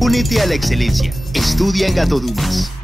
Únete a la excelencia. Estudia en Gato Dumas.